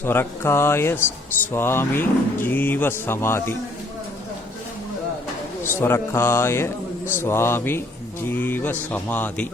சொரக்காய சுவாமி ஜீவ சமாதி. சொரக்காய சுவாமி ஜீவ சமாதி.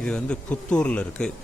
இது வந்து புத்தூரில் இருக்குது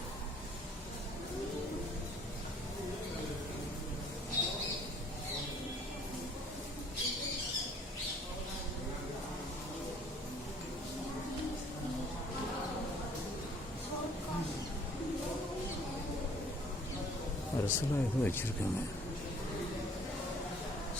அரசுலாம் எதுவும் வச்சுருக்காங்க.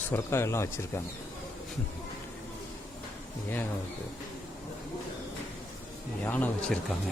சுரக்காயெல்லாம் வச்சுருக்காங்க. ஏன் அவருக்கு யானை வச்சுருக்காங்க?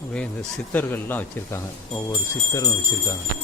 அப்படியே இந்த சித்தர்கள்லாம் வச்சுருக்காங்க. ஒவ்வொரு சித்தரும் வச்சுருக்காங்க.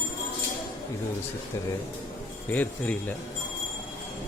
இது ஒரு சித்தர் பேர் தெரியல.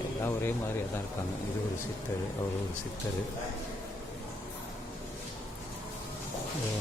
எல்லாம் ஒரே மாதிரியாக தான் இருக்காங்க. இது ஒரு சித்தர் அவர் ஒரு சித்தர்.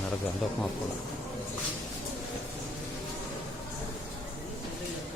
நடக்குது அந்த பக்கமாக போகலாம்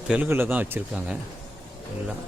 தெலுங்கில் தான் வச்சுருக்காங்க எல்லாம்.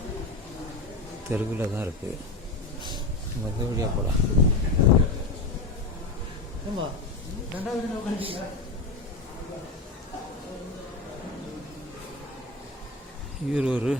தெலுங்கில் தான் இருக்குது மற்ற வழியாக போகலாம் இவர் ஒரு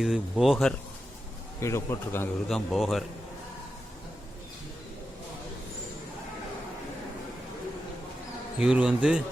இது போகர் கீழே போட்டிருக்காங்க இவர் தான் போகர். இவர் வந்து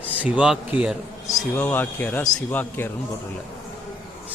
சிவாக்கியர் சிவவாக்கியராக சிவாக்கியர்னு போட்டிருல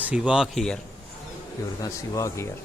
சிவாகியர். இவர் தான் சிவாகியர்.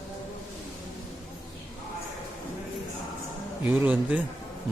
இவர் வந்து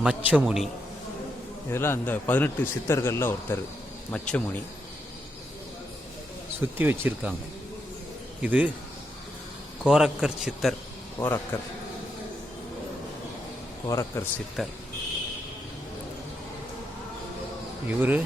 மச்சமுனி. இதெல்லாம் அந்த பதினெட்டு சித்தர்களில் ஒருத்தர் மச்சமுனி. சுற்றி வச்சிருக்காங்க. இது கோரக்கர் சித்தர் கோரக்கர். கோரக்கர் சித்தர். இவர்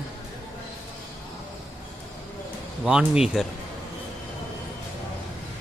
வான்மீகர்.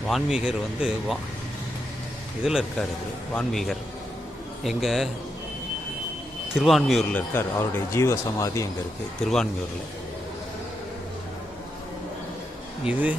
வான்மீகர் வந்து வா இதில் இருக்கார் இது வான்மீகர். எங்கே திருவான்மியூரில் இருக்கார் அவருடைய ஜீவ சமாதி எங்கே இருக்குது திருவான்மியூரில். இது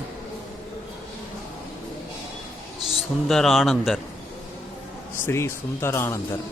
சுந்தரானந்தர் ஸ்ரீ சுந்தரானந்தர்.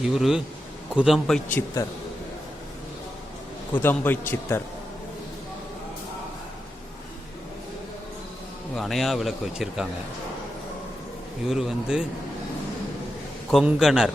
இவர் குதம்பை சித்தர். குதம்பை சித்தர். அணையா விளக்கு வச்சிருக்காங்க. இவர் வந்து கொங்கணர்.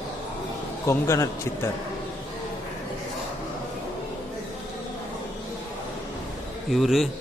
கொங்கணர் சித்தர். இவர்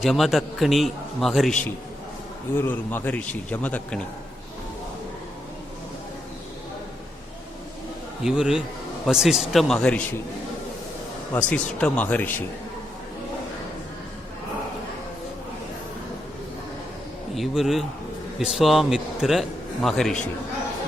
ஜமதக்கனி மகரிஷி. இவர் ஒரு மகரிஷி ஜமதக்கனி இவர் வசிஷ்ட மகரிஷி. வசிஷ்ட மகரிஷி. இவர் விஸ்வாமித்திர மகரிஷி.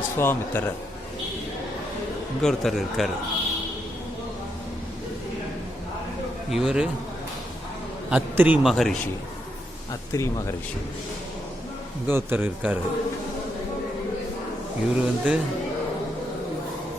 விஸ்வாமித்திரர் இங்க ஒருத்தர் இருக்கார். இவர் அத்திரி மகரிஷி. அத்திரி மகரிஷி. இங்க ஒருத்தர் இருக்கார். இவர் வந்து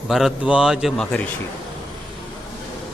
பரத்வாஜ மகரிஷி.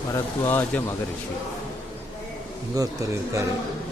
பரத்வாஜ மகரிஷி. இங்கே ஒருத்தர் இருக்கார்.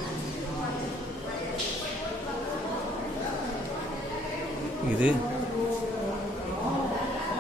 இது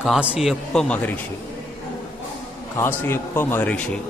காசியப்ப மகரிஷி. காசியப்ப மகரிஷி.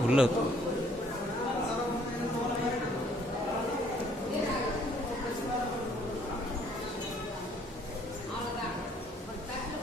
உள்ள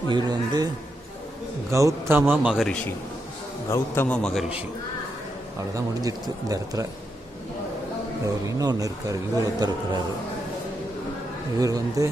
இவர் வந்து கௌதம மகரிஷி. கௌதம மகரிஷி. அவ்வளோதான் முடிஞ்சிடுச்சு இந்த இடத்துல. இவர் இன்னொன்று இருக்கார் இவர் ஒருத்தர் இருக்கிறார். இவர் வந்து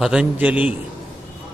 பதஞ்சலி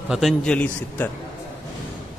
பதஞ்சலி சித்தர்.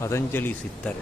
பதஞ்சலி சித்தர்.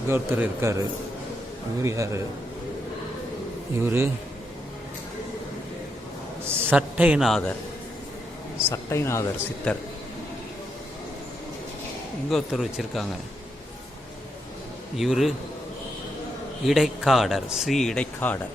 இங்க ஒருத்தர் இருக்கார். இவர் யார்? இவர் சட்டைநாதர். சட்டைநாதர் சித்தர். இங்கே ஒருத்தர் வச்சுருக்காங்க. இவர் இடைக்காடர் ஸ்ரீ இடைக்காடர்.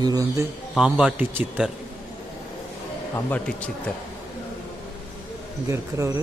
இவர் வந்து பாம்பாட்டி சித்தர். பாம்பாட்டி சித்தர். இங்கே இருக்கிறவர்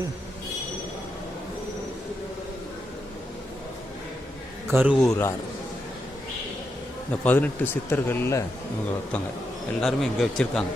கருவூரார். இந்த பதினெட்டு சித்தர்களில் இவங்க ஒருத்தவங்க. எல்லாருமே இங்கே வச்சுருக்காங்க.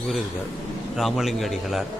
இவர் இருக்கார். ராமலிங்க அடிகளார்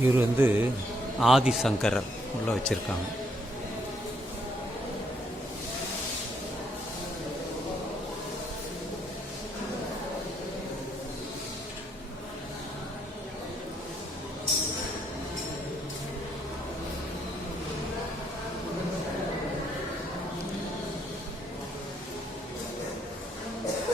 இவர் வந்து ஆதிசங்கரர் உள்ள வச்சுருக்காங்க.